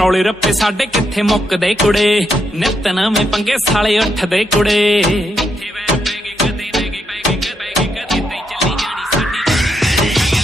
ਰੌਲੇ ਰੱਪੇ ਸਾਡੇ ਕਿੱਥੇ ਮੁੱਕਦੇ ਕੁੜੇ? ਨਿਤ ਨਵੇਂ ਪੰਗੇ ਸਾਲੇ ਉੱਠਦੇ ਕੁੜੇ।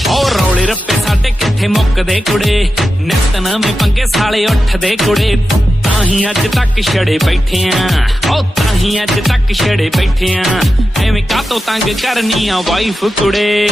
ਉਹ ਰੌਲੇ ਰੱਪੇ ਸਾਡੇ ਕਿੱਥੇ ਮੁੱਕਦੇ ਕੁੜੇ? ਨਿਤ ਨਵੇਂ ਪੰਗੇ ਸਾਲੇ ਉੱਠਦੇ ਕੁੜੇ। ਤਾਂ ਹੀ ਅੱਜ ਤੱਕ ਛੜੇ ਬੈਠੇ ਆ। ਓ ਤਾਂ ਹੀ ਅੱਜ ਤੱਕ ਛੜੇ ਬੈਠੇ ਆ। ਐਵੇਂ ਕਾਤੋਂ ਤੰਗ ਕਰਨੀ ਆ ਵਾਈਫ ਕੁੜੇ?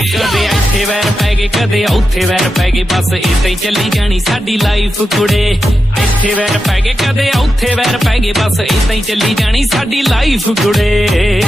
ਕਦੇ ਇੱਥੇ ਵੈਰ ਪੈ ਗਏ, ਕਦੇ ਉੱਥੇ ਵੈਰ ਪੈ ਗਏ। ਬਸ ਇਦਾਂ ਹੀ ਚੱਲੀ ਜਾਣੀ ਸਾਡੀ ਲਾਈਫ ਕੁੜੇ। ਇੱਥੇ ਵੈਰ ਪੈ ਗਏ, ਕਦੇ ਉੱਥੇ ਵੈਰ ਪੈ ਗਏ। ਬਸ ਇਦਾਂ ਹੀ ਚੱਲੀ ਜਾਣੀ ਸਾਡੀ ਲਾਈਫ ਕੁੜੇ।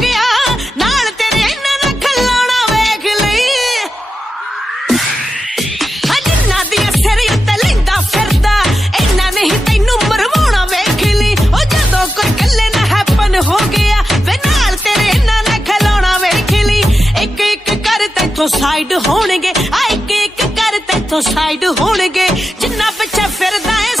ਤੈਥੋਂ ਸਾਈਡ ਹੋਣਗੇ। ਆ ਇੱਕ ਇੱਕ ਕਰ ਤੈਥੋਂ ਸਾਈਡ ਹੋਣਗੇ। ਜਿੰਨਾ ਪਿੱਛੇ ਫਿਰਦਾ ਏ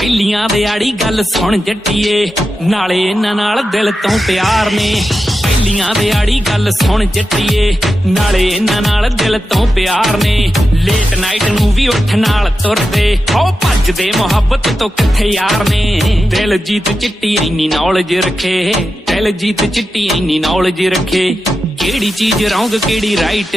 ਪਹਿਲੀਆਂ ਦੇ ਆੜੀ ਗੱਲ ਸੁਣ ਜੱਟੀਏ, ਨਾਲੇ ਇਹਨਾਂ ਨਾਲ ਦਿਲ ਤੋਂ ਪਿਆਰ ਨੇ। ਪਹਿਲੀਆਂ ਦੇ ਆੜੀ ਗੱਲ ਸੁਣ ਜੱਟੀਏ, ਨਾਲੇ ਇਹਨਾਂ ਨਾਲ ਦਿਲ ਤੋਂ ਪਿਆਰ ਨੇ। ਲੇਟ ਨਾਈਟ ਨੂੰ ਵੀ ਉੱਠ ਨਾਲ ਤੁਰਦੇ, ਹੋ ਭੱਜਦੇ ਮੁਹੱਬਤ ਤੋਂ ਕਿੱਥੇ ਯਾਰ ਨੇ? ਦਿਲ ਜੀਤ ਚਿੱਟੀ ਇੰਨੀ ਨੌਲੇਜ ਰੱਖੇ ਦਿਲ ਜੀਤ ਚਿੱਟੀ ਇੰਨੀ ਨੌਲੇਜ ਰੱਖੇ। ਕਿਹੜੀ ਚੀਜ਼ ਰੌਂਗ, ਕਿਹੜੀ ਰਾਈਟ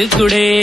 ਕੁੜੇ?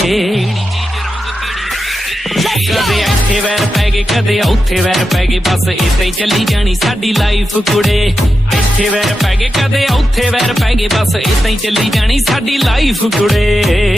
ਕਦੇ ਇੱਥੇ ਵੈਰ ਪੈ ਗਏ ਕਦੇ ਉੱਥੇ ਵੈਰ ਪੈ ਗਏ ਬਸ ਇਦਾਂ ਹੀ ਚੱਲੀ ਜਾਣੀ ਸਾਡੀ ਲਾਈਫ ਕੁੜੇ। ਇੱਥੇ ਵੈਰ ਪੈ ਗਏ ਕਦੇ ਉੱਥੇ ਵੈਰ ਪੈ ਗਏ ਬਸ ਇਦਾਂ ਹੀ ਚੱਲੀ ਜਾਣੀ ਸਾਡੀ ਲਾਈਫ ਕੁੜੇ।